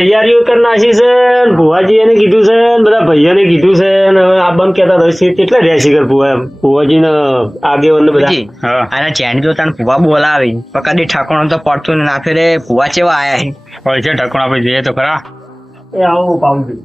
તૈયારીઓ કરી નાખી છે ભુવાજી એને કીધું છે બધા બધા ભાઈઓને કીધું છે ને આ બંધ કેતા છે કેટલા રહેશે છે ભુવા ભુવાજી ને આગેવાન ને બધા. આના ચેન ગયો તને ભૂવા બોલાવી પણ કદી ઠાકોર તો પડતું ને ના ફેરે ભૂવા ચેવા આયા હે? હોય છે ઠકોણ આપણે જઈએ તો ખરા. એ આવો પાવજી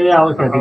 એ આવો સાથે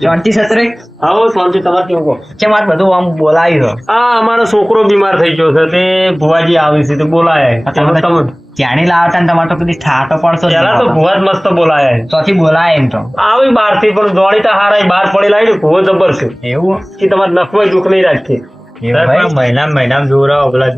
શાંતિ સત્રે આવો શાંતિ તમારે કેવું કહો? કે મારે બધું આમ બોલાવી આ અમારો છોકરો બીમાર થઈ ગયો છે તે ભુવાજી આવે છે તો બોલાયા તમે ત્યાંની લાવતા ને તમારે તો કદી ઠાટો પડશો પેલા તો નહીં. જ મસ્ત બોલાય ચોથી બોલાય એમ તો. આવી બહારથી પણ દોડી તો હારા બહાર પડી લાવી ભુવો જબર છે. એવું? કે તમારે નખવાય દુઃખ નહીં રાખે. મહિના મહિના જોરાવો પેલા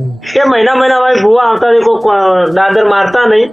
એ મહિના મહિના ભાઈ ભુવા આવતા કોઈ દાદર મારતા નહીં.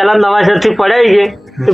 એલા નવા શહેરથી પડાઈ ગયે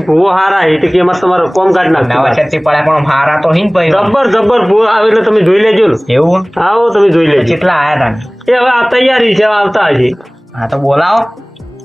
ભૂવો હારા હે તે કે એમાં તમારો કોમ કાઢ નવા નાખજો થી પડ્યા પણ હારા તો હિન ભાઈ જબ્બર જબ્બર ભુવો આવે એટલે તમે જોઈ લેજો ને. એવું? આવો તમે જોઈ લેજો. કેટલા આયા તા એ હવે આ તૈયારી છે આવતા હજી હા તો બોલાવો.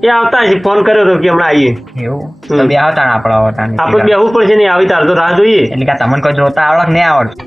એ આવતા છે ફોન કર્યો હતો કે હમણાં આવીએ. એવું? તો બે આવતા આપણા આવતા. આપણે બેહવું પડશે ને આવી તાર તો રાહ જોઈએ. એટલે કે તમને કોઈ જોતા આવડત નહીં આવડતું?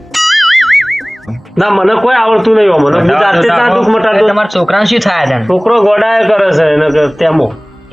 ના મને કોઈ આવડતું નહીં. મને હું જાતે ત્યાં દુઃખ મટાડતો. તમારા છોકરાને શું થાય છે છોકરો ગોડાય કરે છે એને કે તેમો.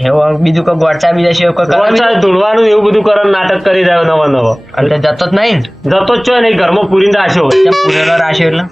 એવું બીજું કોઈ ગોળચા બીજા છે કોઈ ધૂળવાનું એવું બધું કરે નાટક કરી રહ્યો નવો નવો. એટલે જતો જ નહીં જતો જ છો નહીં ઘરમાં પૂરીને રાખ્યો પૂરેલો રાખ્યો એટલે?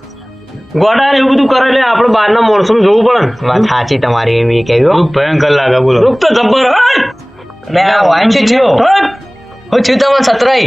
ગોડા એવું બધું કરે એટલે આપણે બહારના માણસો જોવું પડે ને. વાત સાચી તમારી એવી કેવી દુઃખ ભયંકર લાગે બોલો. દુઃખ તો જબ્બર હટ! આ વાઈન છે. હું? છું તમને સતરાઈ.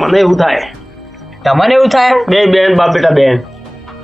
મને એવું થાય. તમને એવું થાય? બે બેન બાપ બેટા બેન.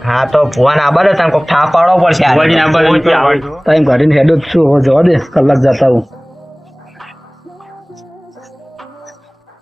હા તો ભુવાન આબર હતા કોક ઠા પાડો પડશે આવે. આવડતું. ટાઈમ કાઢીને હેડો જ છું હવે જવા દે કલાક જતા હું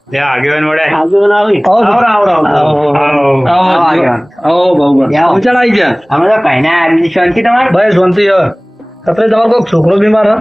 આગેવાન વડે આગેવાન આવી. આવો. આવડો, આવડો, આવડો. આવો. આવો બાબુ આવો. હું ચાલ ગયા. અમે તો કહીને આવી શાંતિ તમારે? ભાઈ શાંતિ હે કતરે તમારો કોઈક છોકરો બીમાર હે?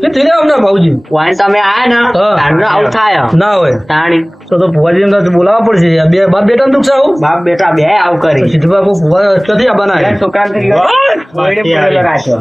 કે થઈ રહ્યા અમને ભાઉજી? વાઈન તમે આયા ને. હા. આવું થાય ના હોય. તાણી. તો તો ભુવાજી એમ બોલાવવા પડશે. યાર. બે બાપ બેટા દુખ આવું? બાપ બેટા બે આવું કરી. સીધું બાપુ ભુવા ક્યાંથી આ બનાવે છોકરા હટ!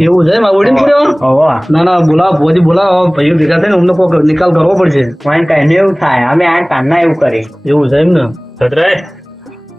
એવું છે મારે ઓડીને પૂર્યો ઓહો ના ના બોલાવો ભુવાજી બોલાવો. ભાઈઓ ભેગા થઈને અમને કોઈક નિકાલ કરવો પડશે. વાઈન કહીને એવું થાય. અમે આ તારના એવું કરી એવું છે એમ ને? છત્રાય.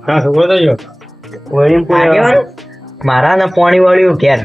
હા છોકરો તો જો મારા ને પોણી વાળ્યું ઘેર.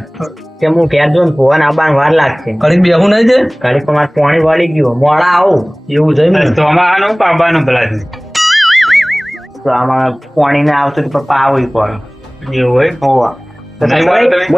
કે હું ઘેર જો ને ભુવન આવવાનું વાર લાગશે. કડીક બેહું નહીં છે ઘડીક મારે પોણી વાળી ગયું. મોડા આવું. એવું ને? તો આમાં આનું પાબાનું પેલા તો આમાં પોણી ને આવતું પણ પપ્પા આવું પડે એવું હોય? હોવા. તમે.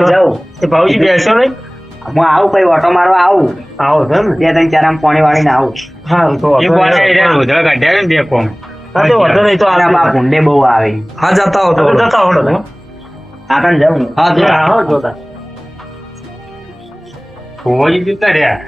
જાઉં. એ ભાઉજી બેસો નહીં. હું આવું કઈ ઓટો મારવા આવું. આવો છો ને? બે ત્રણ ચાર આમ પોણી વાળીને આવું. હા તો હા, તો વાંધો નહીં તો તારા ભૂંડે બહુ આવે. હા જતા હો તો જતા આવડો ને. આપણને જવું. હા જતા હા, જોતા. ભુવાજી જતા રહ્યા.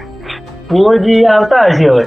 ભુવાજી આવતા હશે હવે.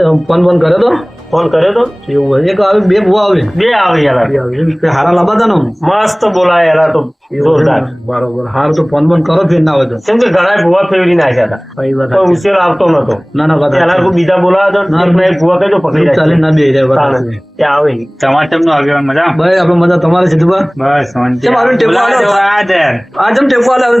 ફોન ફોન કર્યો તો? ફોન કર્યો તો? એવું એક આવે બે બહુ આવે બે આવે યાર. બે આવે. હારા લાંબા હતા ને મસ્ત બોલાય યાર તો. જોરદાર. બરોબર. હાર તો ફોન ફોન કરો ફેર ના હોય કેમ કે ઘણા ભૂવા ફેરવી નાખ્યા હતા. કઈ વાત પણ સાચી. ઉછેર આવતો નતો. ના ના વાત કોઈ બીજા બોલાવ્યા ના, એક ભૂવા કઈ પકડી દુઃખ ચાલી ના બે જાય વાત તાણે. આવે. તમારે તેમનું આગેવાન મજા? ભાઈ આપણે મજા. તમારે છે તું બસ શાંતિ. કેમ આવીને ટેકો બોલાવા આલ્યો? જેવા આ દે. આ જેમ ટેકો આલે હવે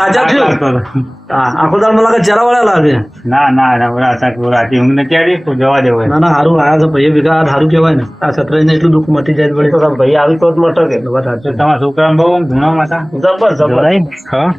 થાચા થયું? હા આખો દાળમાં લાગે વાળા લાગે ના ના ના બોલા હતા કે રાતે ઊંઘ નથી આવી તો જવા દેવાય ના ના હારું આયા છે ભાઈ ભેગા. આ હારું કહેવાય ને. આ સત્રાઈ ને એટલું દુઃખ મટી જાય તો વળી ભાઈ આવી તો જ મટકે. તમારા છોકરા બહુ જબર જબર હા?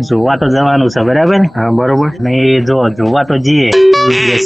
જોવા તો જવાનું છે બરાબર હા બરોબર. ને જો જોવા તો જઈએ.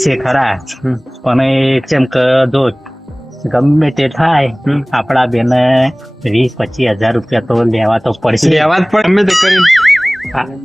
છે ખરા. પણ કેમ કે જો ગમે તે થાય આપણા બેને વીસ પચીસ હજાર રૂપિયા તો લેવા તો પડશે. લેવા જ પણ ગમે તે કરી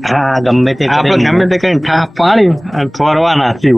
હા, ગમે તે આપણે ગમે તે કરીને ઠા પાણી ફરવાના છીએ.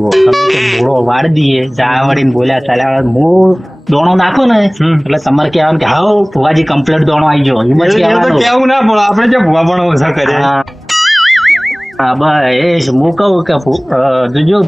મૂળો વાળ દઈએ જા વળીને બોલ્યા ચાલ્યા મૂળ દોણો નાખો ને એટલે તમારે કહેવાનું કે હાઉ ફુવાજી કમ્પ્લીટ દોણો આવી ગયો. તો કહેવાનું. કેવું ના પડે આપણે જે ભૂવા પણ ઓછા કરે હા. ભાઈ બસ હું કહું કે જોજો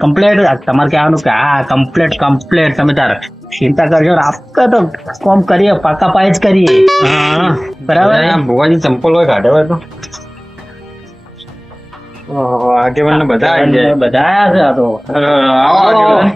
કમ્પ્લેટ તમારે કહેવાનું કે હા કમ્પ્લેટ કમ્પ્લેટ તમે તાર ચિંતા કરજો આપણે તો કોમ કરીએ પાકા પાય જ કરીએ. હા. બરાબર? ભુવાજી ચંપલ હોય કાઢે હોય તો. આગેવાન બધા બધા આયા છે આવો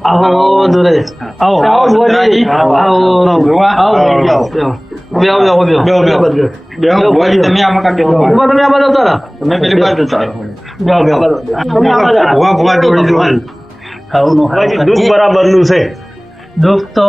આવો દોરે આવો આવો આવો. આવો ભુવા. આવો આવો. બેહો બેહો બેહો બેહો, બેહો. બેહો. બેહો, તમે આમાં કાઢ ઊભા તમે આ બાજુ રહો. તમે પેલી બાજુ ચાલો. બેહો બેહો તમે આ બાજુ આવો. ભુવા ભુવા દોડી દોડી. ખાવાનું દુઃખ બરાબરનું છે દુઃખ તો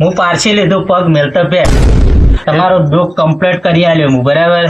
હું પારસી લીધું પગ મેલતા પે તમારું દુઃખ કમ્પ્લીટ કરી આલ્યો હું બરાબર?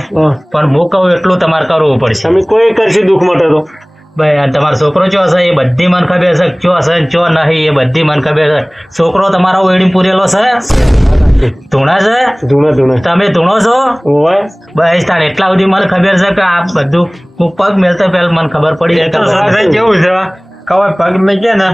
પણ હું કહું એટલું તમારે કરવું પડશે. તમે કોઈ કરશે દુઃખ માટે તો? ભાઈ તમારો છોકરો ચો હશે? એ બધી મન ખબર છે ચો હશે ચો નહીં એ બધી મન ખબર છે છોકરો તમારો વેડિંગ પૂરેલો છે? ધૂણા છે? ધૂણે ધૂણે. તમે ધૂણો છો? બસ તાણ એટલા સુધી મને ખબર છે કે આ બધું હું પગ મેળતો પહેલા મને ખબર પડી કેવું છે ખબર પગ મેકે ને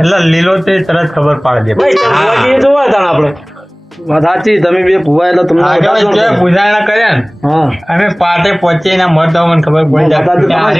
એટલે લીલો તે તરત ખબર પાડી દે. ભાઈ જોવા હતા આપણે. સાચી તમે બે ભૂવા એટલે તમને પૂજાણા કર્યા હા. અમે પાટે પહોંચીને મરતા મને ખબર પડી જાય. આ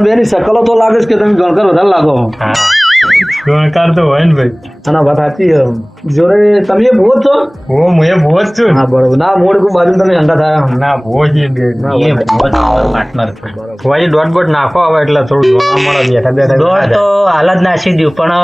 બે ની તમારી શકલો તો લાગે છે કે તમે ગણકર વધારે લાગો. ગુણકાર તો હોય ને ભાઈ. અને વાત સાચી છે. જોડે તમે ભૂવો છો? હો હું એ ભૂવો જ છું હા બરોબર. ના મોડ કુ બાજુ તમે અંડા થાય. ના ભૂવો એ જ partner છે. ભુવાજી દોઢ બોટ નાખો હવે એટલે થોડું જોવા મળે બેઠા બેઠા ડોટ તો હાલ જ નાસી દઉં પણ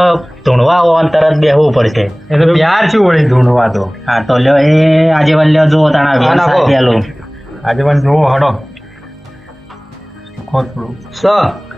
ધૂણવા અને તરત બેહવું પડશે. એ તો પ્યાર શું વળી ધૂણવા તો. હા તો લ્યો એ આજે લ્યો જો તાણા નાખો. આજે પણ જોવો હડો. ખોટું સ.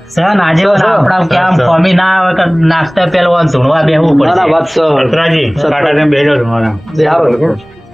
સન આજે સર, સર. આપણા કે આમ ના આવે કે નાસ્તા પેલો ધૂણવા બેહવું પડે ના વાત છે. સતરાજી કાંટા બેજો તમારા. બે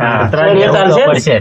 હા, સર, તો ચાલશે? પડશે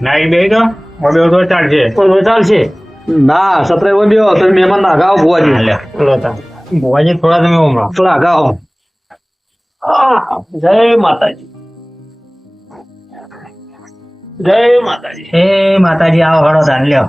ના? એ બે તો હવે તો ચાલશે. પણ ચાલશે. ના સત્રે એવો બેહો તમે મહેમાન ના ગાવ ભુવાજી. લો ભુવાજી થોડા તમે ઓમરા થોડા ગાવ જય માતાજી. જય માતાજી. હે માતાજી આવો હળો ધાન લ્યો.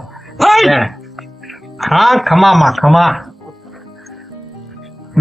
હા ખમા માં ખમા.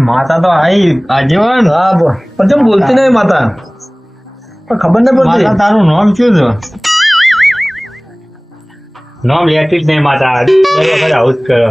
માતા તો આઈ આજીવન હા બો પણ કેમ બોલતી નહીં માતા. પણ ખબર નહીં માતા તારું નામ શું છે? નામ લેતી જ નહીં માતા. દર વખત આવું જ કરો.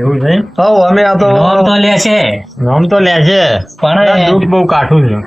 એવું છે હા અમે આ તો નામ તો લે છે. નામ તો લે છે. પણ દુઃખ બહુ કાઠું છે.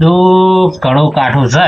દુઃખ ઘણું કાઠું છે.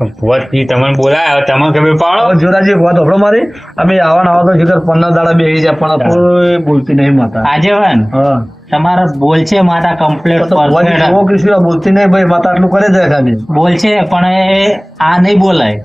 ભુવાજી તમને બોલાય તમે ખબર પાડો. જોરાજી વાત હોભળો મારી. અમે આવા આવા તો શીખર પંદર દાડા બેસી જાય પણ કોઈ બોલતી નહીં માતા. આજેવન હા. તમારે બોલ છે માતા કમ્પ્લીટ તો ભુવાજી જોવો કે શું આ બોલતી નહીં ભાઈ માતા આટલું કરે છે ખાલી. બોલ છે પણ એ આ નહીં બોલાય.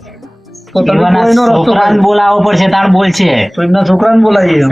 છોકરાને બોલાવવો પડશે તાર બોલ છે. તો એમના છોકરાને બોલાવીએ.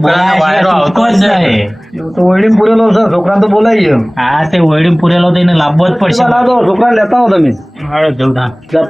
બોલાય તો ઓયડીમાં પૂરેલો છે છોકરાને તો બોલાવીએ આ તે ઓયડીમાં પૂરેલો તો એને લાવવો જ પડશે. લાવો તો લેતા હો તમે.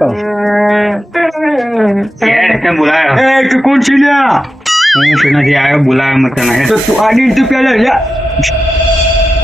હો. બોલાયો. એ તું કોણ છે લ્યા? હું પેલાથી આવ્યો બોલાયો મત તને. તો તું આડી તું પેલા લ્યા.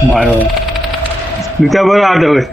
મારો. બીજા બોલો આવતો હોય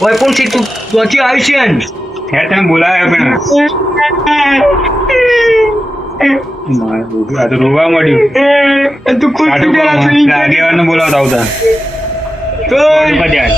ઓય કોણ છે તું? પહોંચી આવી છે હે તને બોલાયો પેલા મારો આ તો રોવા મળ્યું. તું કોણ આટલું બોલાવો. આગેવાનને બોલાવતા આવતા? પદ્યા.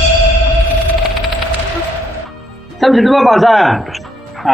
સમ જીતુબા પાછા?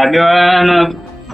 આગેવાન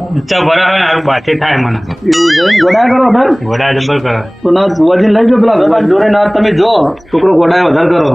ઊંચા ભરા હોય ને હારું થાય મને. એવું છે? ગોડાય કરો સર ઘોડા જબર કરે. તો ના ભુવાજી લઈ જાઓ પેલા વેપાર જોડે ના તમે જો. છોકરો ગોડાય વધારે કરો.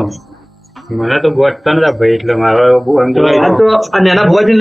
મને તો ગોઠતા નતા ભાઈ એટલે મારો તો આ તો આ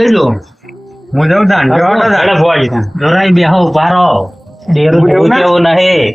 લઈ જાઓ. હું જાઉં તાન બેહો ડેરું જેવું નહીં.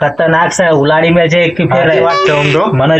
ખતરનાક છે ઉલાડી મેં છે ફેરે તો. મને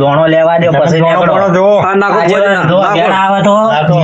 દોણો લેવા દે પછી નીકળો. હા નાખો આજે ભુવાજી જો ઘેર આવે તો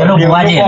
એનું ભુવાજી.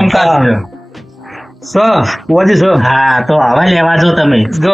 હા તો લેવા જો તમે. જો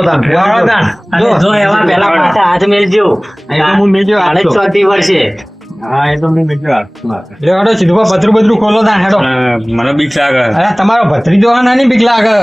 જો. એવા પેલા પાછા હાથ મેલજો. હું મેલ્યો હાથ ચોથી વર્ષે. હા એ તો મેં બીજું હેડો સીધું પતરું બતરું ખોલો તાન હેડો. મને બીક લાગે. અરે તમારો ભત્રીજો હા નાની બીક લાગે.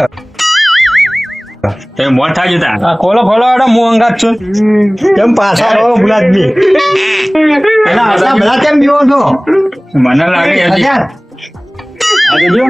તમે મોટ થાજો તાન ખોલો ખોલો હેડો હું અંગાત છું. કેમ પાછા રહો ગુલાબજી એલા આટલા બધા કેમ બીવો છો? મને લાગે હજી. આ જોજો.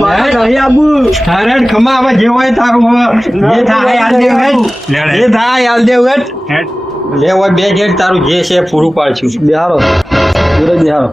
મારે નહીં આબુ. અરે ખમા હવે જે હોય તારું જે થાય હાલ દેવ હેડ. જે થાય હાલ દેવ હેડ. લે હોય બે ગેટ તારું જે છે પૂરું પાડશું. બિહારો સુરત બિહારો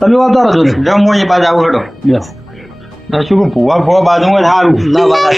તમે વાતારો છો જમ હું એ બાજુ આવું હેડો. શું કહું, ભૂવા ભૂવા બાજુમાં હારું. ના વાત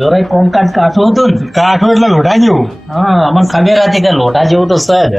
જરાય કોમકાજ કાઠું હતો ને? કાઠો એટલે લોઢા જેવું. હા અમને ખબર હતી કે લોટા જેવું તો સહેજ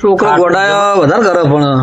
છોકરા છોકરો વધારે કરે પણ.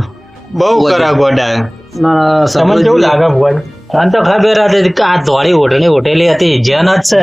બહુ કરા ગોડા ના સમજ જેવું કેવું લાગે ભુવા મને તો ખબર હતી કે આ ધોળી ઓઢણી ઓઢેલી હતી જન જ છે.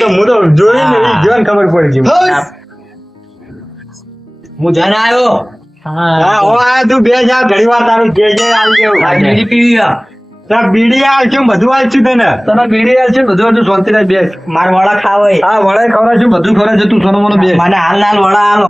તો હું તો જોઈને હા. ખબર પડી ગઈ. હું. જન આવ્યો? હા ઓ આ તું બે જા ઘણી વાર તારું જે જે આવી ગયો. બીડી પીવી. તાર બીડી આલશું બધું આલશું તને. તને બીડી આલ છે બધું હતું શાંતિ બેસ. માર વડા ખાવાય. હા વડા ખવડાવ છું બધું ખવડાવ છે તું સોનો મોનો બેસ મને હાલ હાલ વડા હાલો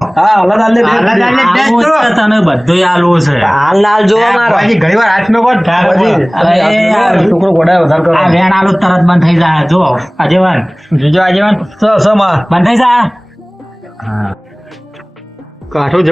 હા અલગ અલગ અલગ અલગ આલવું જ છે કાઠું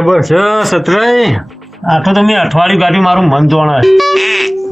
સતરાય આ તો મેં અઠવાડિયું કાઢ્યું મારું મન જોણે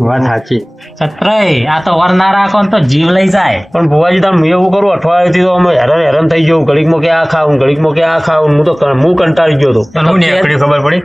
વાત સાચી. સત્રય આ તો વર ના રાખો ને તો જીવ લઈ જાય. પણ ભુવાજી તાર હું એવું કરું અઠવાડિયાથી તો અમે હેરાન હેરાન થઈ જવું. ઘડીકમાં કે આ ખાવું ઘડીકમાં કે આ ખાવું હું તો હું કંટાળી ગયો હતો. તને ખબર પડી?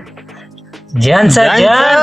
જેન સર જેન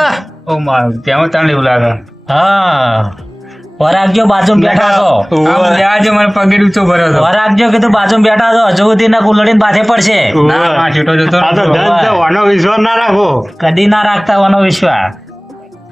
ઓ મારું ત્યાં તાણ એવું લાગે. હા. વરાગજો બાજુ બેઠા છો. આમ આજે મને પગે ઊંચો ભર્યો હતો વરાગજો કીધું બાજુ બેઠા છો હજુ સુધી ના કુલડીને બાથે પડશે. ના ના જતો આ તો ધન વાનો વિશ્વાસ ના રાખો. કદી ના રાખતા વાનો વિશ્વાસ.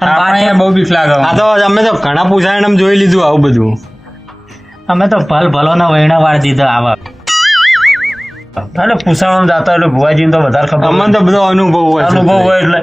અને આપણે બાથે- બહુ બીક લાગે આ તો અમે તો ઘણા પૂછાય જોઈ લીધું આવું બધું. અમે તો ભલ ભલો ના વહીણા વાળી દીધો આવા. એટલે જાતા એટલે ભુવાજી તો વધારે ખબર અમને તો બધો અનુભવ હોય અનુભવ હોય એટલે.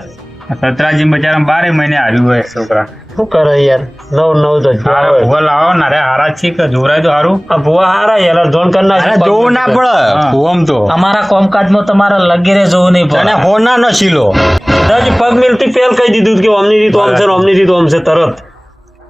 સતરાજી બચારા બારે મહિને હાર્યું હોય છોકરા. શું કરે યાર? નવ નવ તો ભૂવા લાવો ને અરે હારા છે કે જોરાય તો હારું. આ ભૂવા હારા યાર જોન કર ના અરે જોવું ના પડે ભૂવમ તો. અમારા કોમકાજમાં તમારે લગીરે જોવું નહીં અને હોના નો શીલો. કદાચ પગ મિલતી પહેલ કહી દીધું કે અમની રીત આમ છે ઓમની અમની રીત આમ છે તરત.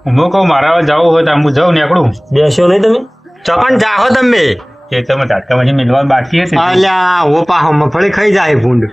હું કહું મારા જવું હોય તો હું જાઉં નીકળું બેસ્યો નહીં તમે? ચકન જાહો તમે. એ તમે ઝાટકા પછી મિલવા બાકી હતી અલ્યા ઓ પાહો મફળી ખાઈ જાય ભૂંડ.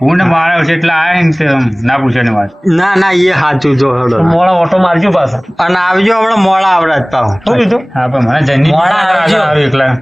હું ને મારા છે એટલે આયા ને ના પૂછે ને વાત. ના ના એ સાચું જો હડો. મોડા ઓટો મારજો પાછા. અને આવજો હમણાં મોડા આવડે જ પાહો શું કીધું? હા પણ મને જન્ની મોડા આવજો. એકલા.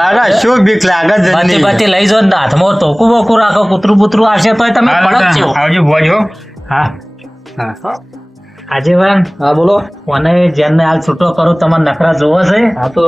અરે શું બીક લાગે જ બધી લઈ જો ને હાથમાં તોકું બોકુ રાખો કૂતરું પુતરું આવશે તોય તમે પડક છો આવજો હો. હા. આજે વાન હા બોલો. કોને જેને હાલ છૂટો કરો તમારે નખરા જોવા છે? આ તો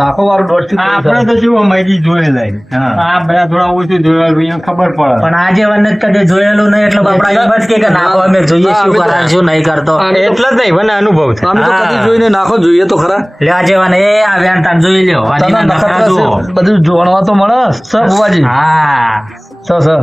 નાખો વાળું આપણે તો શું માહિતી જોઈ જાય આ બધા થોડા ઓછું જોયેલું ખબર પડે. પણ આજે વન કદી જોયેલું નહીં એટલે બાપડા એમ જ કે કે નાખો અમે જોઈએ શું કરે શું નહીં કરતો. એટલે જ નહીં મને અનુભવ છે. આમ તો કદી જોઈને નાખો જોઈએ તો ખરા. લે આજે વન એ આ વેણ તાન જોઈ લ્યો નખરા જુઓ. બધું જોણવા તો મળે સર બુવાજી હા. Sir sir.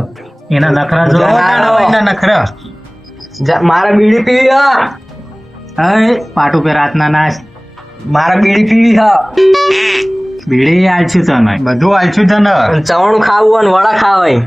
એના નખરા જો એના નખરા. મારા બીડી પીવી હા. હે પાટુ પે રાતના નાશ. મારા બીડી પીવી હા. બીડી આલશું તને. બધું આલશું તને. ચવાણું ખાવું અને વડા ખાવાય.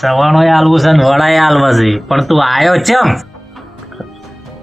ચવાણું આલવું છે ને વડાય આલવા છે પણ તું આયો ચમ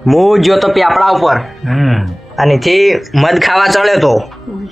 હું જો તો પેપડા ઉપર. અને તે મધ ખાવા ચડ્યો તો.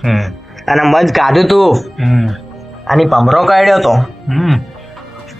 હમ. અને મધ કાઢ્યું તું. અને ભમરો કાઢ્યો તો.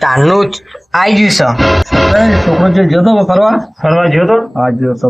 તારનું જ આવી ગયું છે. છોકરો જે જતો ફરવા? ફરવા ગયો તો? હા જો તો.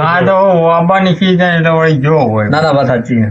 આ તો વાંબા નીકળી જાય એટલે વળી જો હોય. ના ના વાત સાચી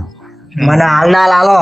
મને હાલ ના લાલો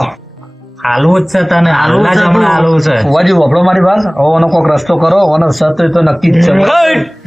હાલવું જ છે તને. હાલવું જ હમણાં હાલવું છે. ફુવાજી વફડો મારી વાત? ઓનો કોક રસ્તો કરો. ઓનો સત તો નક્કી જ છે.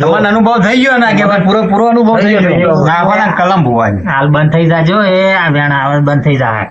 તમને અનુભવ થઈ ગયો ને કે ભાઈ પૂરો પૂરો અનુભવ થઈ ગયો. નાખવાના કલમ ભુવાજી. હાલ બંધ થઈ જાજો. એ આ વેણ આવે બંધ થઈ જાય.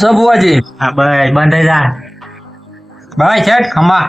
સબ હોવાજી હા બસ બંધ થઈ જાય. ભાઈ શેઠ ખમા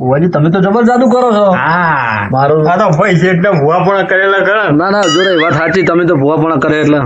ભુવાજી તમે તો જબર જાદુ કરો છો. હા. મારો આ તો ભાઈ શેઠ ને ભૂવા પણ કરેલા કરે ના ના જો વાત સાચી તમે તો ભુવા પણ કરે એટલે.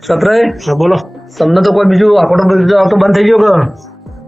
સત્રે બોલો. તમને તો કોઈ બીજું આખોટો બીજો આવતો બંધ થઈ ગયો કે?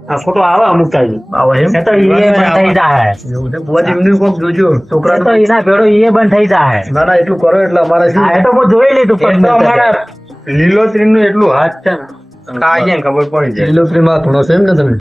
આ આવે અમુક ટાઈમ આવે એમ? તો ઈ બંધ થઈ જાય. એવું છે? ભુવાજી એમનું કોક જોજો. છોકરા તો એના ભેળો ઈ બંધ થઈ જાય. ના ના એટલું કરો એટલે અમારે શું એ તો કોઈ જોઈ લીધું પણ લીલોતરી નું એટલું હાથ છે ને. કાંઈ ખબર પડી જાય? લીલોતરીમાં થોડો છે એમ ને તમે?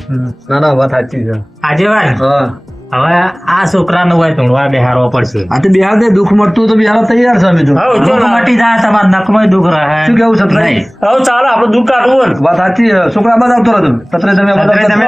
ના ના વાત સાચી છે. આજે વાત? હા. હવે આ છોકરાનું હોય ધૂણવા બેહારવો પડશે. આ તો બિહાર દે દુઃખ મળતું તો બિહાર તૈયાર છે અમે જો. હા, જો દુઃખ ના. મટી જાય તમારા નખમાં દુઃખ રહે. શું કેવું સત્રાઈ હવે ચાલો આપણે દુઃખ કાઢવું હોય વાત સાચી છોકરા બાદ આવતો રહ્યો સત્રે તમે બધા તમે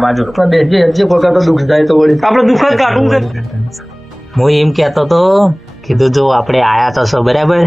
બાજુ. છોકરા બેસજે કોઈ તો દુઃખ જાય તો વળી. આપણે દુઃખ જ કાઢવું છે. હું એમ કેતો તો કીધું જો આપણે આયા તો છો બરાબર?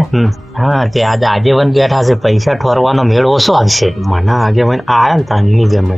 હા તે આજે આજીવન બેઠા છે પૈસા ઠોરવાનો મેળ ઓછો આવશે. મને આગેવાન આયા ને તાનની જેમ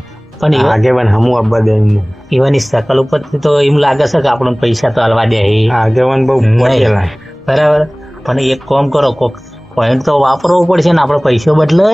પણ આગેવાન હમું આપવા દે એમને. સકલ ઉપર તો એમ લાગે છે કે આપણને પૈસા તો હાલવા દે આગે આગેવાન બહુ. બરાબર. પણ એક કામ કરો કોક પોઈન્ટ તો વાપરવો પડશે ને આપણે પૈસો બદલે.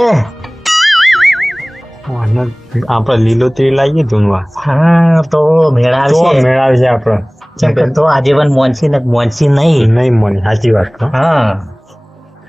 આપણે લીલોતરી લાવીએ ધૂનવા. હા તો મેળાવશે મેળાવશે આપણે કે તો આજીવન મોનસી મોનસી નહીં. નહીં મોની સાચી વાત હા.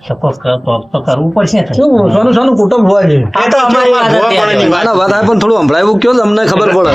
સપોઝ તો કરવું પડશે શું સોનું સોનું કુટુંબ હોય છે. આ તો અમારી વાત હતી. પણ થોડું સંભળાવ્યું કયો અમને ખબર પડે.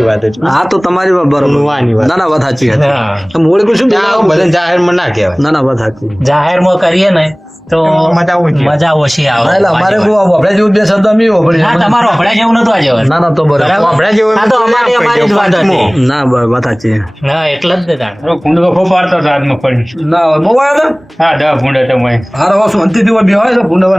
વાત હા તો તમારી વાત બરોબર. ના ના વાત સાચી છે. હા. તો મોડે કોઈ શું બધા જાહેરમાં ના કહેવાય. ના ના વાત સાચી જાહેરમાં કરીએ ને તો મજા ઓછી. આવે. એટલે અમારે કોઈ જેવું બે શબ્દ અમે વાપરીએ. તમારો હભળા જેવું નતું આજે ના ના તો બરાબર. આપણા જેવું તો અમારી અમારી જ વાત હતી. ના બ- વાત સાચી ના એટલે જ ને તાણ. કુંડો ખોપાડતો હતો પડી ના મોબાઈલ હા દસ ફૂંડે તો મેં હવે શાંતિથી હોય હોય તો ભૂંડવા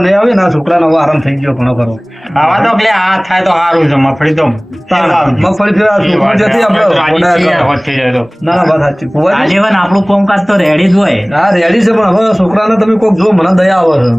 નહીં આવે ને છોકરાનો હવે આરામ થઈ ગયો ઘણો ખરો. આવા તો એટલે આ થાય તો સારું છે મફળી તો મગફળી ફેર જતી આપણે ભૂંડા કરો. થઈ જાય તો. ના ના વાત સાચી. ફુવાજી? આજીવન આપણું કોમકાજ તો રેડી જ હોય. હા રેડી છે પણ હવે છોકરાને તમે કોક જો મને દયા આવે છે.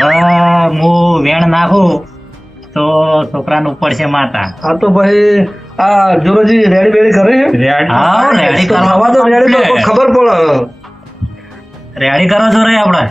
હવે હું વેણ નાખું તો છોકરાને ઉપર છે માતા. હા તો ભાઈ આ જોરોજી રેડી બેડી કરે છે? હા રેડી કરવા તો રેડી ખબર પડે. રેડી કરો છો રે આપણે?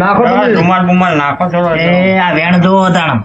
નાખો રૂમાલ બુમાલ નાખો છો એ આ વેણ જોવો તાણ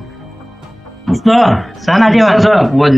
તો સાના જેવા. સર, બોજ.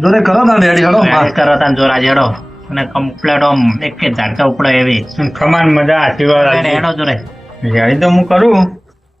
જોરે કરો તાણ રેડી હેડો રેડી કરો તાણ જોરા જેડો. અને કમ્પ્લેટ ઓમ એક કે ઝાડકા ઉપડે એવી. ખમાન મજા આશીર્વાદ રેડી જોરે. રેડી તો હું કરું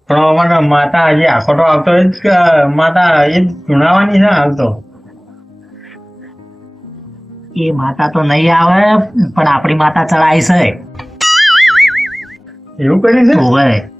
પણ અમારા માતા આજે આખોટો આવતો જ માતા એ જ ધૂણાવાની છે હાલ તો. એ માતા તો નહીં આવે પણ આપણી માતા ચડાઈ છે. એવું કરી છે?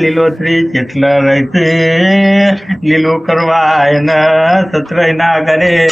લીલોતરી કેટલા રહી લીલું કરવા એને સતરાય ના કરે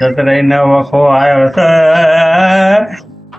સતરાય ના વખો આવ્યો છે.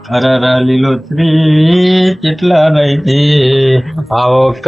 અરર લીલોતરી કેટલા રહી આવો ક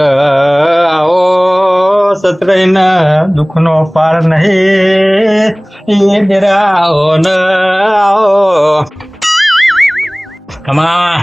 આવો. સતરાય ના દુઃખ નો પાર નહીં. એ જરા આવો ન આવો. કમા.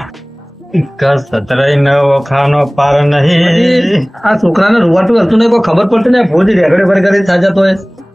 કસ સતરાઈ ન વખાનો પાર નહીં. આ છોકરાને રૂવાટું હતું ને કોઈ ખબર પડતી ને ભોજ રેગડે પર કરી સાજા તો.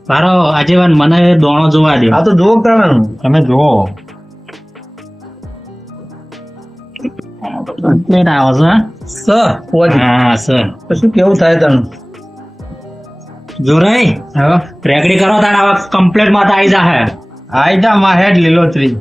મારો આજીવન મને દોણો જોવા દે આ તો જોવો તાણ તમે જોવો કમ્પ્લેટ આવે છે સર હા તો કેવું થાય તાણ? જોરાઈ રેકડી કરો તાણ આવા કમ્પ્લેટ માતા આવી જાહે. આયજા માં હેડ લીલોતરી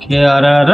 કે અરર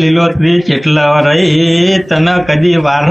લીલોતરી કેટલા રહી તને કદી વાર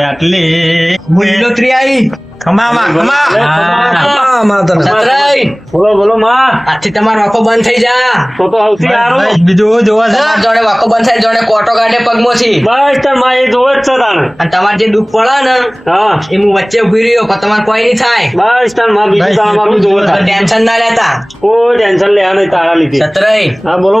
આટલી. લીલોતરી આવી ખમામાં ખમા હા. આ માં તને. સતરાઈ. બોલો બોલો માં. આજથી તમારો વાંકો બંધ થઈ જા. તો તો સૌથી સારું બીજું જોવા છે જોડે વાંકો બંધ થાય જોડે કોટો કાઢે પગમાંથી બસ તારમાં એ જોવે જ છે તાણે. અને તમારે જે દુઃખ પડે ને હા. એ હું વચ્ચે ઊભી રહ્યો પણ તમારે કોઈ નહીં થાય. બસ તારમાં બીજું તારમાં જોવે ટેન્શન ના લેતા. કોઈ ટેન્શન લેવા નહીં તારા લીધે. સતરાઈ. હા બોલો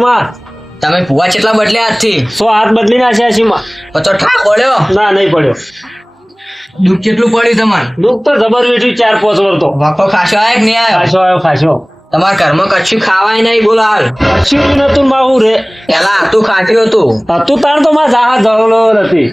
માં. તમે ભૂવા કેટલા બદલ્યા આજથી? સો હાથ બદલી નાખ્યા છે માં પતો ઠાક પડ્યો. ના નહીં પડ્યો. દુઃખ કેટલું પડ્યું તમારે? દુઃખ તો જબર વેઠ્યું ચાર પાંચ વર્ષ તો. વાકો ખાશો આય કે નહીં આવ્યો ખાશો આવ્યો ખાશો. તમારા ઘરમાં કચ્છું ખાવાય નહીં બોલો હાલ. કશું નતું માવું રે. પેલા હતું ખાટ્યું હતું. હતું તાર તો માં જાહા જળલો નથી.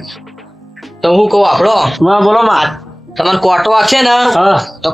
તો હું કહું આપણો હા બોલો માં તમારે કોટો છે ને? હા. તો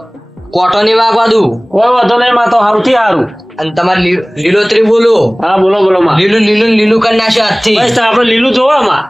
કોટો નહીં વાગવા દઉં કોઈ વાંધો નહીં માં તો સારુંથી સારું અને તમારે લીલોતરી બોલું. હા બોલો બોલો માં. લીલું લીલું લીલું કરી નાખ્યું આજથી બસ આપણે લીલું જોવા માં.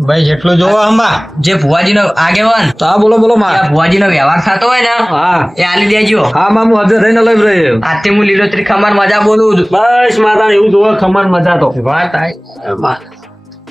ભાઈ જેટલું જોવા હંબા. જે ભુવાજીનો આગેવાન. હા બોલો બોલો આ ભુવાજી નો વ્યવહાર થતો હોય ને હા. એ આલી દેજો. હા માં હું હાજર થઈને લઈ રહ્યો. આથી હું લીલોતરી ખમણ મજા બોલું બસ માતા એવું જોવા ખમણ મજા તો. વાત આઈ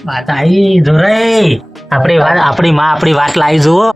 વાત આઈ જોરાઈ આપણી વાત આપણી માં આપણી વાત લાવી જુઓ.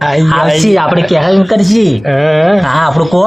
આવશી આપણે કેરલ કરશી. હા? આપણું કો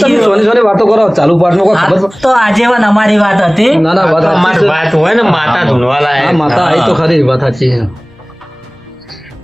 સોની સોની વાતો કરો ચાલુ પાઠમાં કોઈ ખબર તો આજે પણ અમારી વાત હતી. ના ના વાત અમારી વાત હોય ને માતા ધૂનવાલા હે માતા આઈ તો ખરી વાત સાચી છે.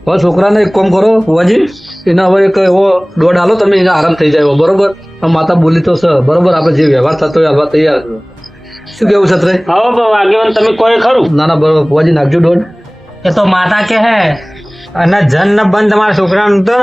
હવે છોકરાને એક કામ કરો વાજી એના હવે એક એવો દોડ આલો તમે એને આરામ થઈ જાય બરોબર? માતા બોલી તો છે બરોબર? આપણે જે વ્યવહાર થતો હોય હાલવા તૈયાર છો. શું કેવું છત્રે બાબા, આગેવાન તમે કોઈ ખરું? ના ના બરોબર વાજી નાખજો દોડ. એ તો માતા કે હે અને જન ને બંધ તમારા છોકરાનું તો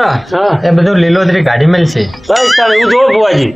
એ બધું લીલોતરી કાઢી મળશે બસ તારે હું જોઉં ભુવાજી.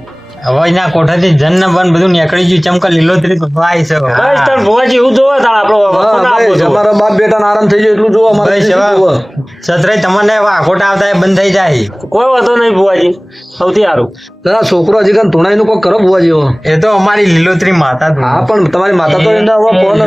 હવે એના કોઠાથી જન ને બંધ બધું નીકળી ગયું. ચમકા લીલોતરી વાય છે. બસ તાર ભુવાજી હું જોવા તાર આપણો બસ, બાપ બેટાને આરામ થઈ જાય એટલું જોવા અમારે ભાઈ. સતરાય તમને આખોટા આવતા એ બંધ થઈ જાય. કોઈ વાતો નહીં ભુવાજી સૌથી સારું. તારા છોકરો હજી કાંઈ ધૂણાઈનું કોઈ કરો ભુવાજી એ તો અમારી લીલોતરી માતા હા પણ તમારી માતા તો એને હવે ફોન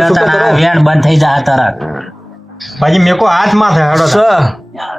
બંધ થઈ જાય તરત. પછી મેકો હાથ માથે હાડો સ.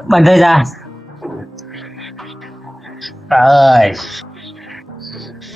બંધ જા.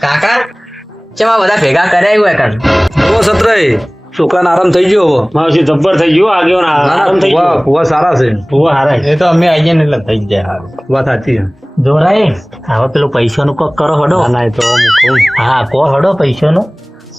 કાકા ચેમાં બધા ભેગા કર્યા હોય કર ઓ સત્રય છોકરાને આરામ થઈ ગયો હવે માવસી જબ્બર થઈ ગયો આગેવાન આરામ થઈ ગયો. ભુવા સારા છે. ભુવા હારા છે. એ તો અમે આવીએ ને એટલે થઈ જાય. વાત સાચી છે. જોરાય હવે પેલો પૈસાનું કોક કરો હડો. ના, તો હું કહું. હા કો હડો પૈસાનું.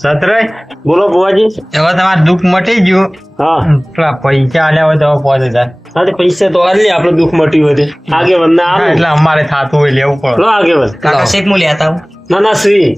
સતરાય બોલો બુવાજી હવે તમારું દુઃખ મટી ગયું. હા. પેલા પૈસા આલ્યા હોય તો પાંચ હજાર હા પૈસા તો આલે આપણે દુઃખ મટ્યું હોય આગે આગેવાન આવે એટલે અમારે થતું હોય લેવું પડે. લો આગેવાન. કાકા શેક મુ લેતા આવું? ના ના શ્રી.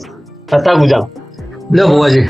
થતા ગુજામ. લો બુવાજી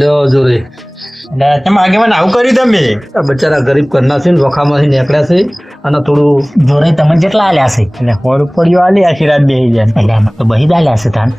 લો જોરે. એટલે તમે આગેવાન આવું કર્યું તમે? આ બચારા ગરીબ ઘરના છે ને વખામાંથી નીકળ્યા છે અને થોડું જોરાય તમે જેટલા આલ્યા છે. એટલે સો રૂપિયો આલી રાત બે આમાં બહી આલ્યા છે તાન.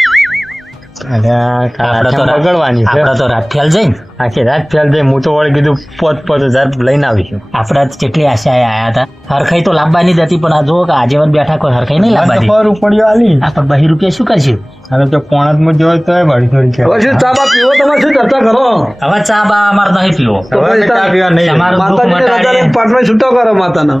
બગડવાની આપણે તો રાઠિયાલ જઈને. આખી રાત ફેલ જાય હું તો વળી કીધું પોત પોત હજાર લઈને આવીશું આપણે જેટલી આશા આયા હતા. હરખાઈ તો લાવવાની જ હતી પણ આ જો કે આજીવન બેઠા કોઈ હરખાઈ નહીં લાવવાની સો ઉપડ્યો આલી આ પણ બહી રૂપિયા શું કરશું? હવે તો પોણાતમાં જોય તો વળી થોડી છે. શું ચા બા પીવો? તમારે શું ચર્ચા કરો? હવે ચા બા અમારે નહીં પીવો. હવે ચા પીવા નહીં. તમારું દુઃખ મટાડે. પાટમાં છૂટો કરો માતાના.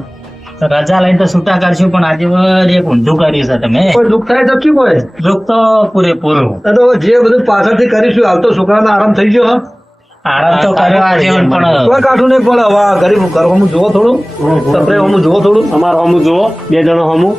રજા લઈને તો છૂટા કરશું પણ આજે એક ઊંધું કર્યું છે તમે. કોઈ દુઃખ થાય તો શું હોય? દુઃખ તો પૂરેપૂરું. તો જે બધું પાછળથી કરીશું હાલ તો છોકરાને આરામ થઈ ગયો આરામ તો કર્યો આજીવન પણ કોઈ કાઢું નહીં પણ હવે ગરીબ ઘર હમું જુઓ થોડું. સપરે હમું જુઓ થોડું. અમારો હમું જુઓ બે જણો હમું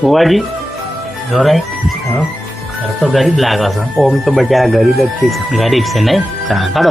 ભુવાજી? જોરાય ઘર તો ગરીબ લાગે છે. ઓમ તો બચારા ગરીબ જ છે. ગરીબ છે નહીં?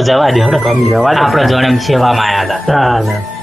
જવા દે હાડો આપણે જોડે સેવામાં આવ્યા હતા.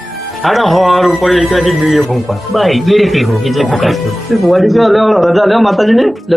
હાડો સો રૂપિયો ત્યાંથી બીજે ફૂંકવા ભાઈ બીડી પીવું બીજું શું કરશું શું ભુવાજી કયો લે ઓલો રજા લ્યો માતાજીને? લે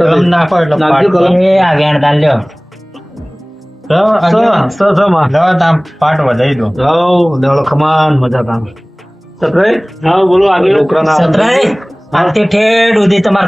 કલમ નાખો એટલે નાખજો કલમ. એ આ ગેણ દાન લ્યો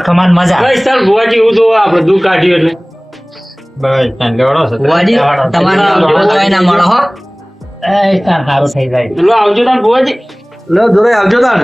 ખમાન મજા દુઃખ કાઢ્યું એટલે. તમારે જોવાય ના મળે હો. એ તાર સારું થઈ જાય. લો આવજો તાર ભુવાજી. લે જોરે આવજો તાણ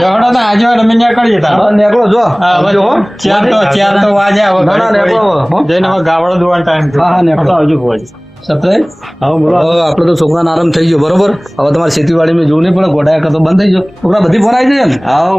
લેવડો તો આજે અમે કરીએ તાર. હા, જો. આવજો હો. ચાર તો ચાર તો વાજે હવે ના, ના, ઘડી નીકળો હવે, હો. જઈને હવે ગાવડો દોવાનો ટાઈમ હા હા નીકળો. આવજો ભુવાજી. સપરે હા બોલો. હવે આપણે તો છોકરાને આરામ થઈ ગયો બરોબર? હવે તમારે ખેતીવાડીમાં જોવું નહીં પણ ગોડાયા કરતો બંધ થઈ ગયો. છોકરા બધી ભરાઈ જાય ને આવો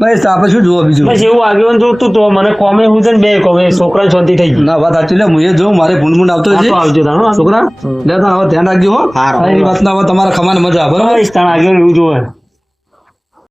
બસ તો આપણે શું જોવો બીજું? બસ એવું આગેવાન જોતું તો મને કોમે હું છે ને બે કોમે છોકરા શાંતિ થઈ ગઈ. ના વાત સાચી લે હું એ જોઉં મારે ભૂંડ ભૂંડ આવતો છે. આવજો તાણો છોકરા લે તો હવે ધ્યાન રાખજો હો. હારું. હા, એ વાતના હવે તમારા ખમાને મજા આવે, બસ તાણ આગળ એવું જોવે.